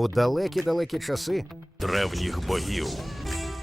У далекі-далекі часи древніх богів,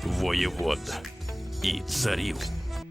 воєвод і царів.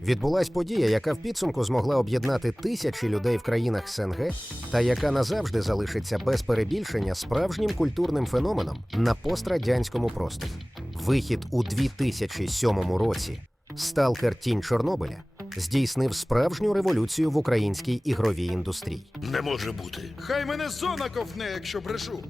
відбулась подія, яка в підсумку змогла об'єднати тисячі людей в країнах СНГ, та яка назавжди залишиться без перебільшення справжнім культурним феноменом на пострадянському просторі. Вихід у 2007 році Сталкер Тінь Чорнобиля здійснив справжню революцію в українській ігровій індустрії. Не може бути. Хай мене зона ковне, якщо брешу.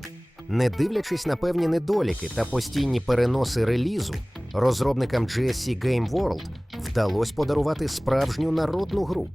Не дивлячись на певні недоліки та постійні переноси релізу, розробникам GSC Game World вдалося подарувати справжню народну гру,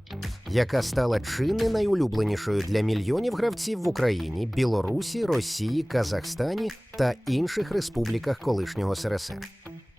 яка стала чи не найулюбленішою для мільйонів гравців в Україні, Білорусі, Росії, Казахстані та інших республіках колишнього СРСР.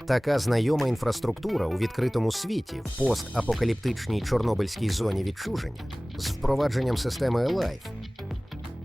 Така знайома інфраструктура у відкритому світі в постапокаліптичній чорнобильській зоні відчуження з впровадженням системи Alive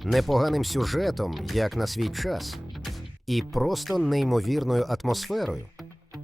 непоганим сюжетом, як на свій час, і просто неймовірною атмосферою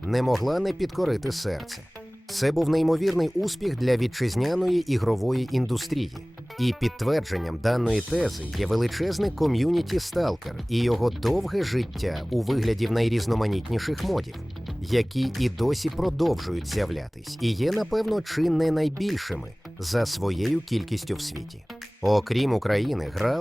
не могла не підкорити серце. Це був неймовірний успіх для вітчизняної ігрової індустрії. І підтвердженням даної тези є величезне ком'юніті Сталкер і його довге життя у вигляді найрізноманітніших модів, які і досі продовжують з'являтись, і є, напевно, чи не найбільшими за своєю кількістю в світі. Окрім України, гра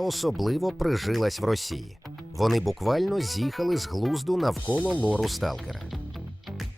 особливо прижилась в Росії. Вони буквально з'їхали з глузду навколо лору Сталкера.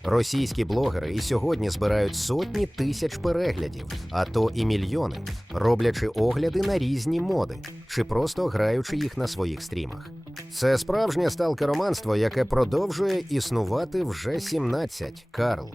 Російські блогери і сьогодні збирають сотні тисяч переглядів, а то і мільйони, роблячи огляди на різні моди чи просто граючи їх на своїх стрімах. Це справжнє сталкероманство, яке продовжує існувати вже 17, Карл.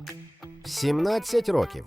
17 років.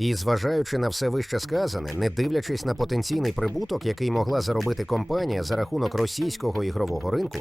І зважаючи на все вище сказане, не дивлячись на потенційний прибуток, який могла заробити компанія за рахунок російського ігрового ринку,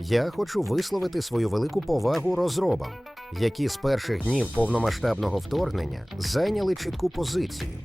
я хочу висловити свою велику повагу розробам, які з перших днів повномасштабного вторгнення зайняли чітку позицію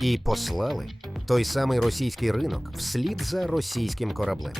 і послали той самий російський ринок вслід за російським кораблем.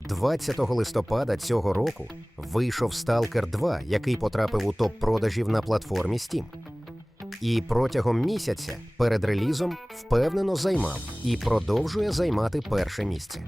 20 листопада цього року вийшов Stalker 2, який потрапив у топ продажів на платформі Steam і протягом місяця перед релізом впевнено займав і продовжує займати перше місце.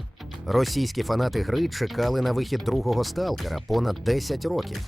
Російські фанати гри чекали на вихід другого сталкера понад 10 років,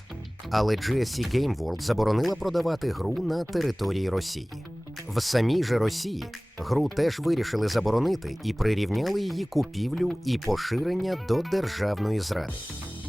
але GSC Game World заборонила продавати гру на території Росії. В самій же Росії гру теж вирішили заборонити і прирівняли її купівлю і поширення до державної зради.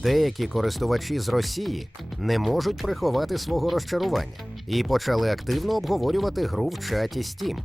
Деякі користувачі з Росії не можуть приховати свого розчарування і почали активно обговорювати гру в чаті Steam.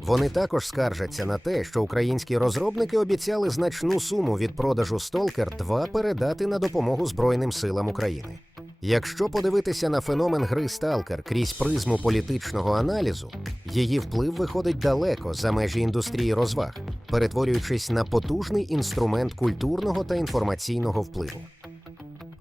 Вони також скаржаться на те, що українські розробники обіцяли значну суму від продажу Stalker 2 передати на допомогу Збройним силам України. Якщо подивитися на феномен гри Stalker крізь призму політичного аналізу, її вплив виходить далеко за межі індустрії розваг, перетворюючись на потужний інструмент культурного та інформаційного впливу.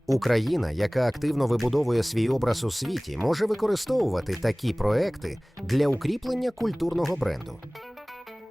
Україна, яка активно вибудовує свій образ у світі, може використовувати такі проекти для укріплення культурного бренду.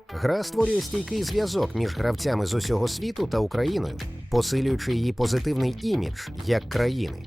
Гра створює стійкий зв'язок між гравцями з усього світу та Україною, посилюючи її позитивний імідж як країни,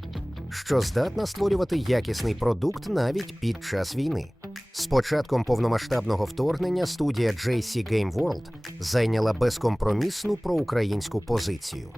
що здатна створювати якісний продукт навіть під час війни. З початком повномасштабного вторгнення студія JC Game World зайняла безкомпромісну проукраїнську позицію.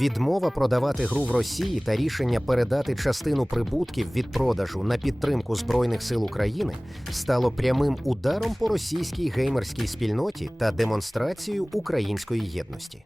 Відмова продавати гру в Росії та рішення передати частину прибутків від продажу на підтримку Збройних сил України стало прямим ударом по російській геймерській спільноті та демонстрацією української єдності.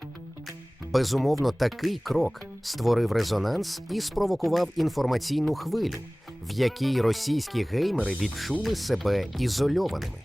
Безумовно, такий крок створив резонанс і спровокував інформаційну хвилю, в якій російські геймери відчули себе ізольованими.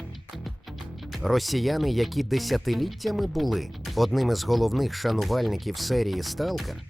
Росіяни, які десятиліттями були одним із головних шанувальників серії Сталкер,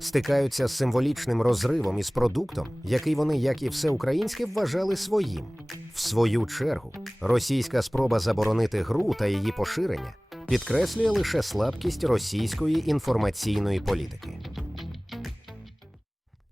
стикаються з символічним розривом із продуктом, який вони, як і все українське, вважали своїм. В свою чергу, російська спроба заборонити гру та її поширення підкреслює лише слабкість російської інформаційної політики.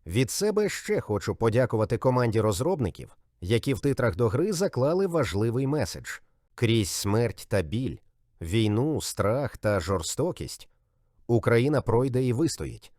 Від себе ще хочу подякувати команді розробників, які в титрах до гри заклали важливий меседж крізь смерть та біль, війну, страх та жорстокість. Україна пройде і вистоїть.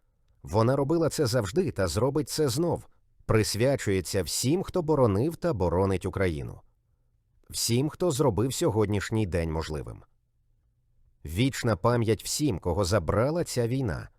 Вона робила це завжди та зробить це знов. Присвячується всім, хто боронив та боронить Україну. всім, хто зробив сьогоднішній день можливим. Вічна пам'ять всім, кого забрала ця війна.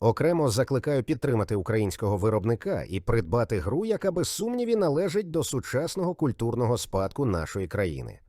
Окремо закликаю підтримати українського виробника і придбати гру, яка без сумнівів належить до сучасного культурного спадку нашої країни.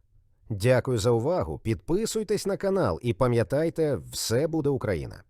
Дякую за увагу. Підписуйтесь на канал і пам'ятайте, все буде Україна.